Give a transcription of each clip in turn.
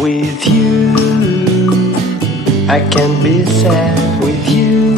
with you. I can't be sad with you.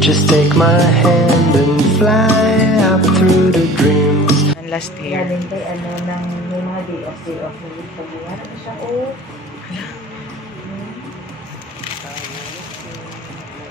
Just take my hand and fly up through the dreams. Last year. Galing kay ano, ng may mga day off, day off. May pag-iwan na siya, oh.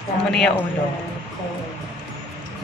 Amo niya ulo.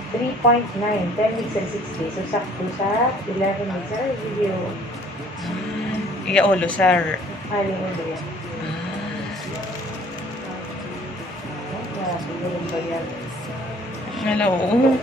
3.9, 10 weeks and 6 days. So, sakto sa 11 weeks. Ay, video. Iya ulo, sir. Hello.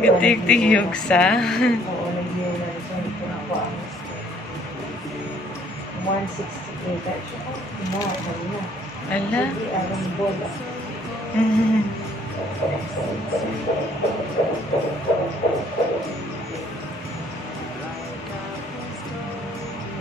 Gatig-tigiyog sa. Oo, nag-year na rin siya. Ito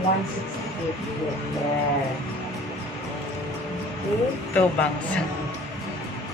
168 liter. Okay? Two bangs.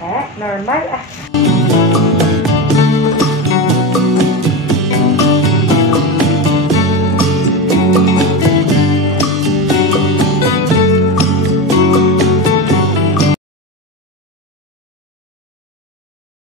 Eh, normal ah.